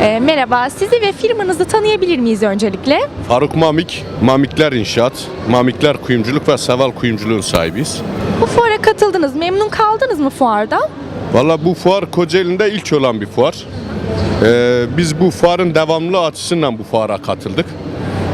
Ee, merhaba, sizi ve firmanızı tanıyabilir miyiz öncelikle? Faruk Mamik, Mamikler İnşaat, Mamikler Kuyumculuk ve Seval Kuyumculuğun sahibiyiz. Bu fuara katıldınız, memnun kaldınız mı fuarda? Valla bu fuar Kocaeli'nde ilk olan bir fuar. Ee, biz bu fuarın devamlı açısından bu fuara katıldık.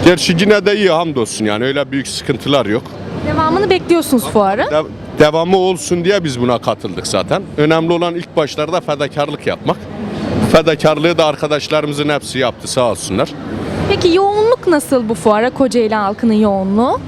Gerçi yine de iyi hamdolsun yani öyle büyük sıkıntılar yok. Devamını bekliyorsunuz fuarın. De- devamı olsun diye biz buna katıldık zaten. Önemli olan ilk başlarda fedakarlık yapmak. Fedakarlığı da arkadaşlarımızın hepsi yaptı sağ olsunlar. Peki yoğunluk nasıl bu fuara, Kocaeli halkının yoğunluğu?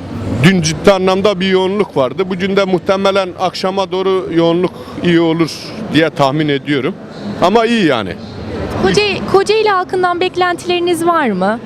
Dün ciddi anlamda bir yoğunluk vardı. Bugün de muhtemelen akşama doğru yoğunluk iyi olur diye tahmin ediyorum. Ama iyi yani. Kocaeli, Kocaeli halkından beklentileriniz var mı?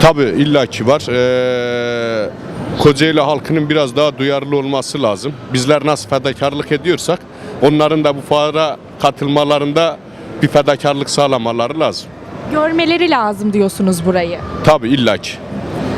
Tabii illaki var. Ee, Kocaeli halkının biraz daha duyarlı olması lazım. Bizler nasıl fedakarlık ediyorsak onların da bu fuara katılmalarında bir fedakarlık sağlamaları lazım. Görmeleri lazım diyorsunuz burayı. Tabii illaki.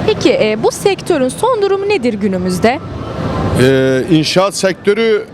Peki e, bu sektörün son durumu nedir günümüzde? Ee, inşaat sektörü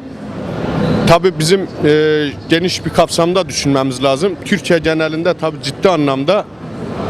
tabii bizim e, geniş bir kapsamda düşünmemiz lazım. Türkiye genelinde tabii ciddi anlamda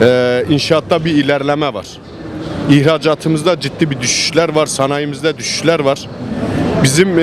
e, inşaatta bir ilerleme var. İhracatımızda ciddi bir düşüşler var, sanayimizde düşüşler var. Bizim e,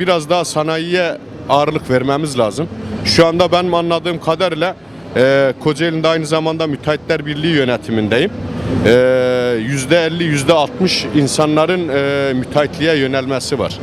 biraz daha sanayiye ağırlık vermemiz lazım. Şu anda benim anladığım kadarıyla e, Kocaeli'nde aynı zamanda Müteahhitler Birliği yönetimindeyim. E, %50, %60 insanların e, müteahhitliğe yönelmesi var.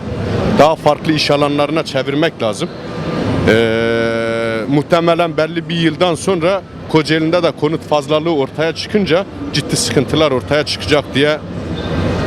Daha farklı iş alanlarına çevirmek lazım. E, muhtemelen belli bir yıldan sonra Kocaeli'nde de konut fazlalığı ortaya çıkınca ciddi sıkıntılar ortaya çıkacak diye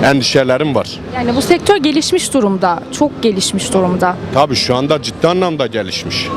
endişelerim var. Yani bu sektör gelişmiş durumda, çok gelişmiş durumda. Tabii şu anda ciddi anlamda gelişmiş.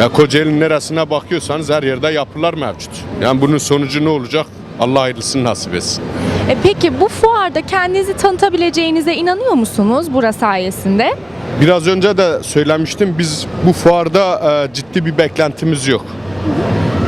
Ya Kocaeli'nin neresine bakıyorsanız her yerde yapılar mevcut. Yani bunun sonucu ne olacak? Allah hayırlısını nasip etsin. E peki bu fuarda kendinizi tanıtabileceğinize inanıyor musunuz bura sayesinde? Biraz önce de söylemiştim biz bu fuarda e, ciddi bir beklentimiz yok.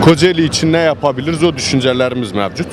Kocaeli için ne yapabiliriz o düşüncelerimiz mevcut.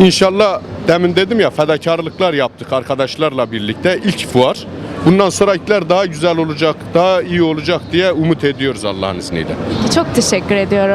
İnşallah demin dedim ya fedakarlıklar yaptık arkadaşlarla birlikte ilk fuar. Bundan sonrakiler daha güzel olacak, daha iyi olacak diye umut ediyoruz Allah'ın izniyle. Çok teşekkür ediyorum.